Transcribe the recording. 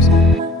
stars.